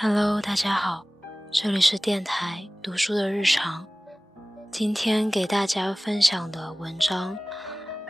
Hello，大家好，这里是电台读书的日常。今天给大家分享的文章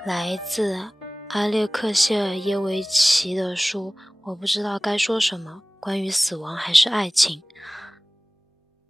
来自阿列克谢尔耶维奇的书，我不知道该说什么，关于死亡还是爱情？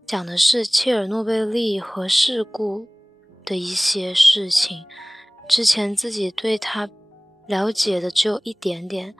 讲的是切尔诺贝利核事故的一些事情。之前自己对他了解的只有一点点。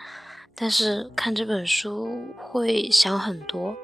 但是看这本书会想很多，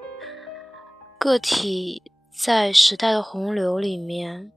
个体在时代的洪流里面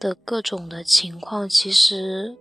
的各种的情况，其实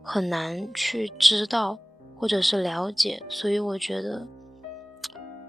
很难去知道或者是了解，所以我觉得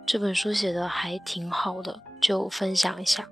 这本书写的还挺好的，就分享一下。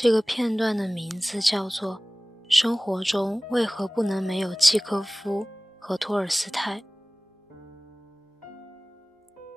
这个片段的名字叫做《生活中为何不能没有契科夫和托尔斯泰》。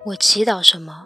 我祈祷什么？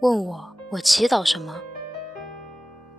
问我，我祈祷什么？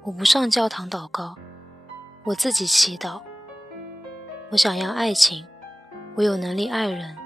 我不上教堂祷告，我自己祈祷。我想要爱情，我有能力爱人，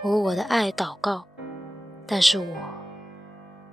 我为我的爱祷告。但是我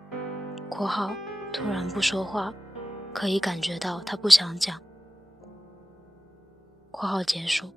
（括号）突然不说话。可以感觉到他不想讲。括号结束。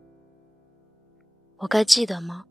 我该记得吗？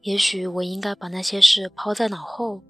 也许我应该把那些事抛在脑后。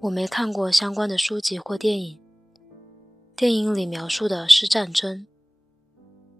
我没看过相关的书籍或电影。电影里描述的是战争。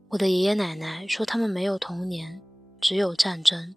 我的爷爷奶奶说他们没有童年，只有战争。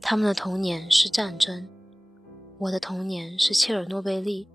他们的童年是战争，我的童年是切尔诺贝利。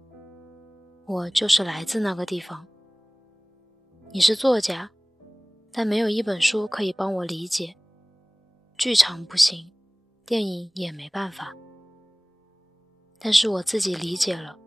我就是来自那个地方。你是作家，但没有一本书可以帮我理解。剧场不行，电影也没办法。但是我自己理解了，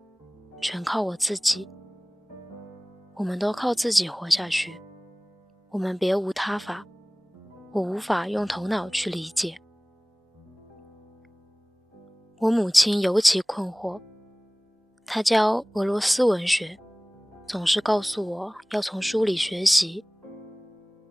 全靠我自己。我们都靠自己活下去，我们别无他法。我无法用头脑去理解。我母亲尤其困惑。他教俄罗斯文学，总是告诉我要从书里学习，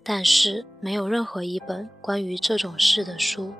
但是没有任何一本关于这种事的书，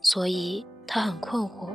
所以他很困惑。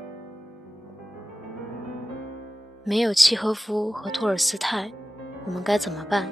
没有契诃夫和托尔斯泰，我们该怎么办？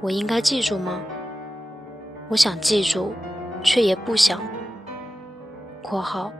我应该记住吗？我想记住，却也不想。（括号）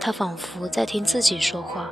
他仿佛在听自己说话。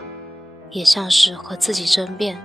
也像是和自己争辩。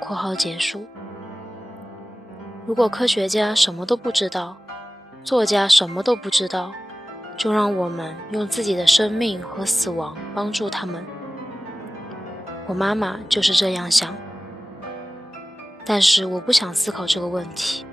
括号结束。如果科学家什么都不知道，作家什么都不知道，就让我们用自己的生命和死亡帮助他们。我妈妈就是这样想。但是我不想思考这个问题。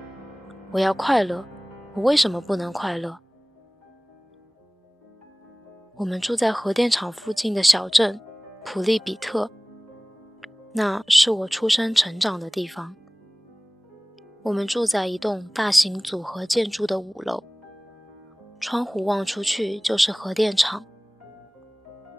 我要快乐。我为什么不能快乐？我们住在核电厂附近的小镇。普利比特，那是我出生成长的地方。我们住在一栋大型组合建筑的五楼，窗户望出去就是核电厂。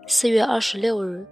四月二十六日，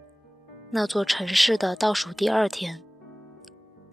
那座城市的倒数第二天，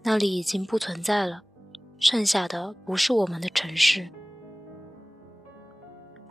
那里已经不存在了，剩下的不是我们的城市。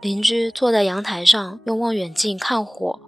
邻居坐在阳台上，用望远镜看火。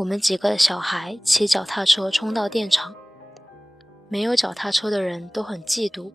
我们几个小孩骑脚踏车冲到电厂，没有脚踏车的人都很嫉妒。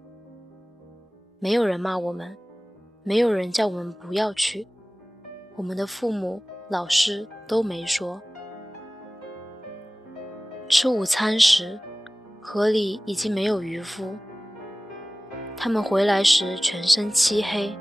没有人骂我们，没有人叫我们不要去，我们的父母、老师都没说。吃午餐时，河里已经没有渔夫。他们回来时全身漆黑。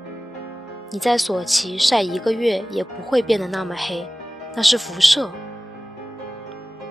你在索契晒一个月也不会变得那么黑，那是辐射。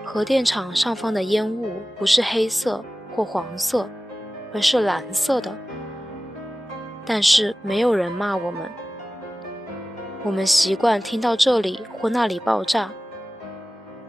核电厂上方的烟雾不是黑色或黄色，而是蓝色的。但是没有人骂我们。我们习惯听到这里或那里爆炸，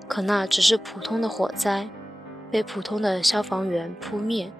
可那只是普通的火灾，被普通的消防员扑灭。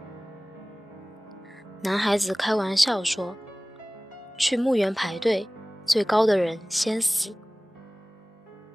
男孩子开玩笑说：“去墓园排队，最高的人先死。”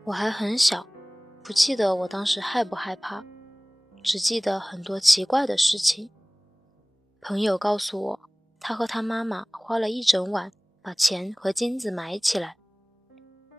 我还很小。不记得我当时害不害怕，只记得很多奇怪的事情。朋友告诉我，他和他妈妈花了一整晚把钱和金子埋起来，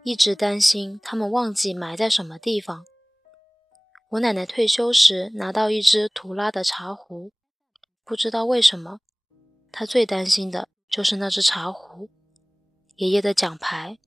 一直担心他们忘记埋在什么地方。我奶奶退休时拿到一只图拉的茶壶，不知道为什么，她最担心的就是那只茶壶。爷爷的奖牌，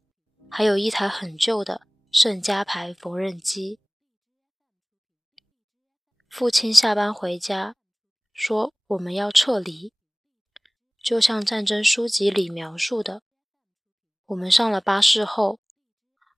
还有一台很旧的盛家牌缝纫机。父亲下班回家。说我们要撤离，就像战争书籍里描述的。我们上了巴士后，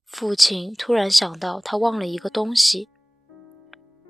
父亲突然想到他忘了一个东西，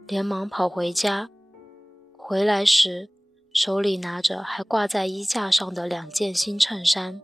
连忙跑回家。回来时，手里拿着还挂在衣架上的两件新衬衫。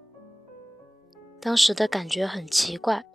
当时的感觉很奇怪，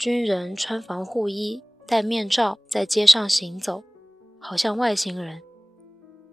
军人穿防护衣、戴面罩在街上行走，好像外星人。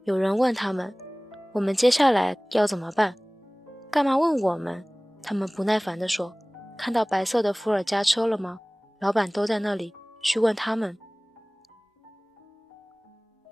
有人问他们：“我们接下来要怎么办？”“干嘛问我们？”他们不耐烦地说：“看到白色的伏尔加车了吗？老板都在那里，去问他们。”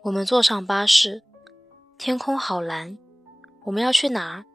我们坐上巴士，天空好蓝。我们要去哪儿？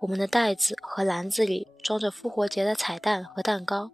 我们的袋子和篮子里装着复活节的彩蛋和蛋糕。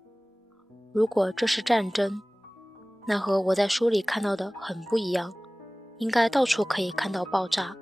如果这是战争，那和我在书里看到的很不一样。应该到处可以看到爆炸。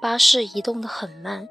巴士移动得很慢，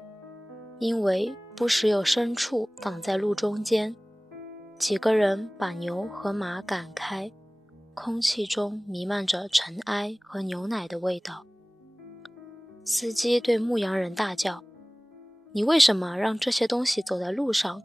因为不时有牲畜挡在路中间。几个人把牛和马赶开，空气中弥漫着尘埃和牛奶的味道。司机对牧羊人大叫：“你为什么让这些东西走在路上？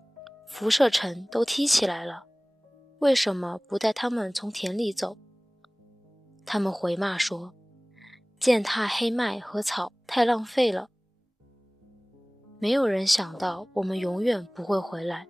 辐射尘都踢起来了，为什么不带他们从田里走？”他们回骂说：“践踏黑麦和草太浪费了。”没有人想到我们永远不会回来。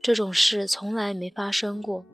这种事从来没发生过。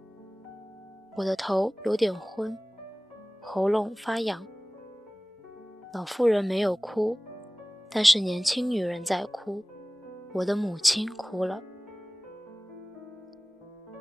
我的头有点昏，喉咙发痒。老妇人没有哭，但是年轻女人在哭。我的母亲哭了。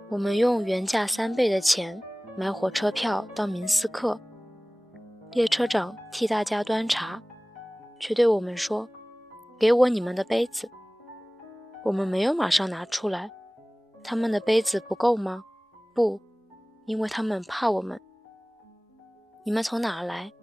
我们用原价三倍的钱。买火车票到明斯克，列车长替大家端茶，却对我们说：“给我你们的杯子。”我们没有马上拿出来。他们的杯子不够吗？不，因为他们怕我们。你们从哪儿来？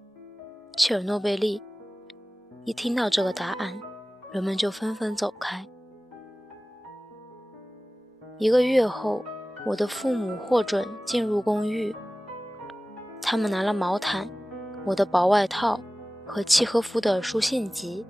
切尔诺贝利。一听到这个答案，人们就纷纷走开。一个月后。我的父母获准进入公寓。他们拿了毛毯、我的薄外套和契诃夫的书信集，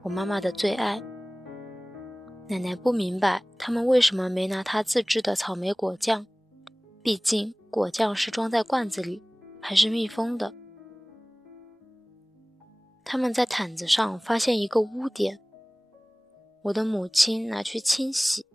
我妈妈的最爱。奶奶不明白他们为什么没拿她自制的草莓果酱，毕竟果酱是装在罐子里，还是密封的。他们在毯子上发现一个污点，我的母亲拿去清洗，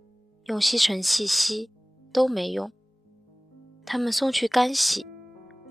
用吸尘器吸。都没用，他们送去干洗，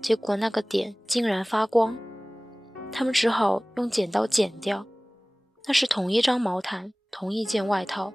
结果那个点竟然发光，他们只好用剪刀剪掉。那是同一张毛毯，同一件外套，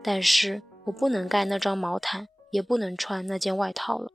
但是我不能盖那张毛毯，也不能穿那件外套了。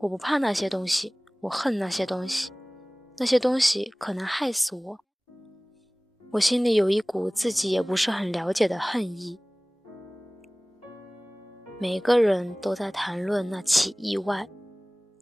我不怕那些东西，我恨那些东西，那些东西可能害死我。我心里有一股自己也不是很了解的恨意。每个人都在谈论那起意外，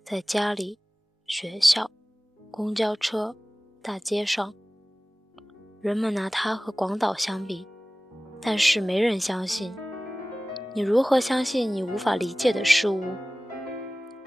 在家里、学校、公交车、大街上，人们拿它和广岛相比，但是没人相信。你如何相信你无法理解的事物？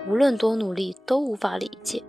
无论多努力，都无法理解。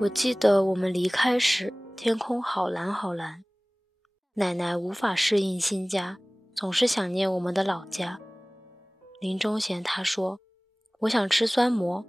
我记得我们离开时，天空好蓝好蓝。奶奶无法适应新家，总是想念我们的老家。临终前，他说：“我想吃酸蘑。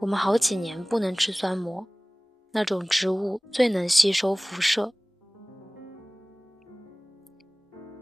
我们好几年不能吃酸蘑，那种植物最能吸收辐射。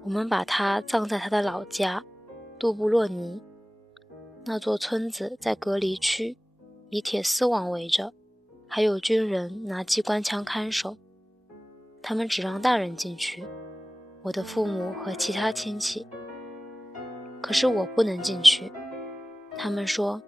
我们把它葬在他的老家杜布洛尼。那座村子在隔离区，以铁丝网围着，还有军人拿机关枪看守。他们只让大人进去，我的父母和其他亲戚。”可是我不能进去，他们说，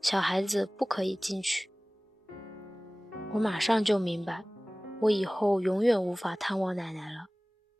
小孩子不可以进去。我马上就明白，我以后永远无法探望奶奶了。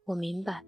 我明白，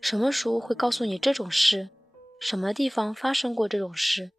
什么书会告诉你这种事？什么地方发生过这种事？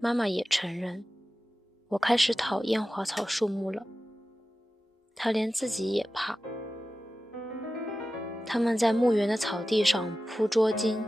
妈妈也承认，我开始讨厌花草树木了。她连自己也怕。他们在墓园的草地上铺桌巾，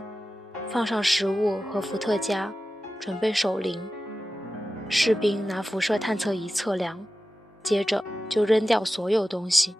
放上食物和伏特加，准备守灵。士兵拿辐射探测仪测量，接着就扔掉所有东西，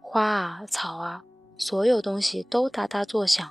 花啊草啊，所有东西都哒哒作响。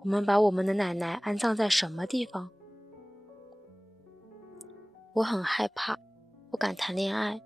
我们把我们的奶奶安葬在什么地方？我很害怕，不敢谈恋爱。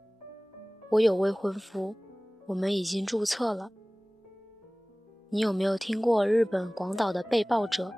我有未婚夫，我们已经注册了。你有没有听过日本广岛的被爆者？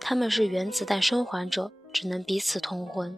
他们是原子弹生还者，只能彼此通婚。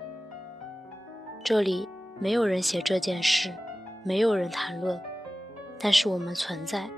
这里没有人写这件事，没有人谈论，但是我们存在。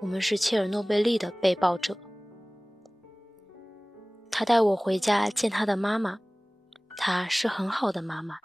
我们是切尔诺贝利的被爆者。他带我回家见他的妈妈，她是很好的妈妈，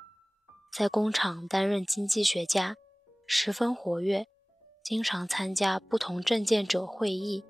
在工厂担任经济学家，十分活跃，经常参加不同政见者会议。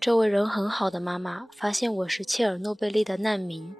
这位人很好的妈妈发现我是切尔诺贝利的难民，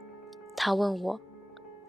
她问我。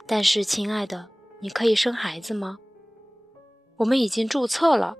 但是，亲爱的，你可以生孩子吗？我们已经注册了。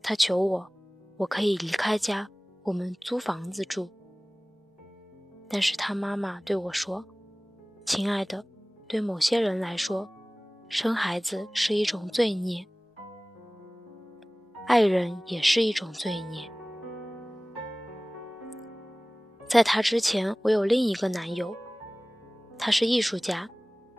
她求我，我可以离开家，我们租房子住。但是她妈妈对我说：“亲爱的，对某些人来说，生孩子是一种罪孽，爱人也是一种罪孽。”在他之前，我有另一个男友，他是艺术家。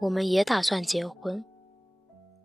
我们也打算结婚，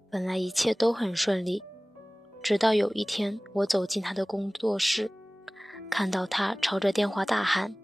本来一切都很顺利，直到有一天，我走进他的工作室，看到他朝着电话大喊：“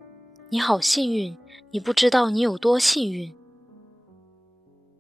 你好幸运！你不知道你有多幸运。”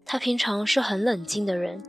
他平常是很冷静的人，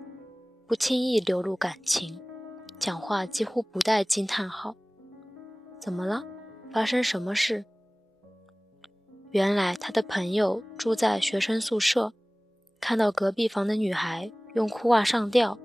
不轻易流露感情，讲话几乎不带惊叹号。怎么了？发生什么事？原来他的朋友住在学生宿舍。看到隔壁房的女孩用裤袜上吊，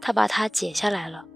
他把它解下来了。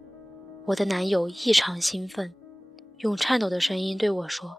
我的男友异常兴奋，用颤抖的声音对我说：“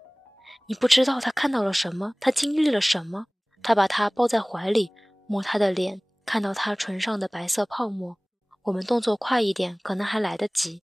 你不知道他看到了什么，他经历了什么。”他把她抱在怀里，摸她的脸，看到她唇上的白色泡沫。我们动作快一点，可能还来得及。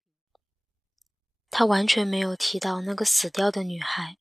他完全没有提到那个死掉的女孩，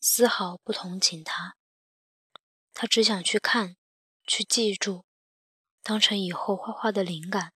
丝毫不同情她。他只想去看。去记住，当成以后画画的灵感。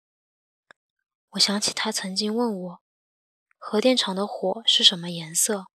我想起他曾经问我，核电厂的火是什么颜色？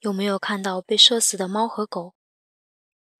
有没有看到被射死的猫和狗？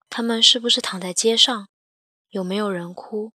他们是不是躺在街上？有没有人哭？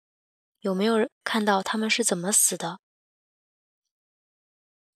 有没有人看到他们是怎么死的？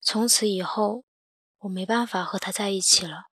从此以后，我没办法和他在一起了。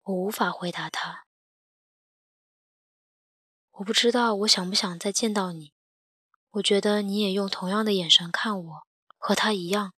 我无法回答他。我不知道我想不想再见到你。我觉得你也用同样的眼神看我，和他一样，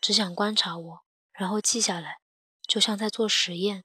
只想观察我，然后记下来，就像在做实验。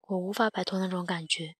我无法摆脱那种感觉，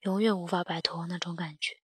永远无法摆脱那种感觉。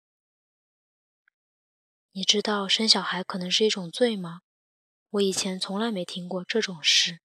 你知道生小孩可能是一种罪吗？我以前从来没听过这种事。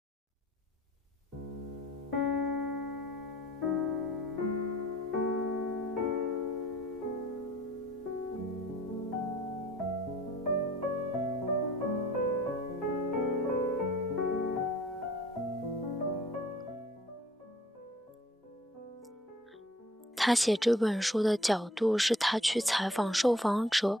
他写这本书的角度是他去采访受访者，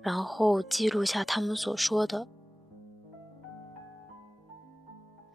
然后记录下他们所说的。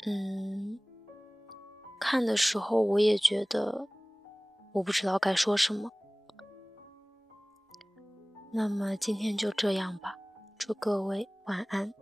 嗯，看的时候我也觉得我不知道该说什么。那么今天就这样吧，祝各位晚安。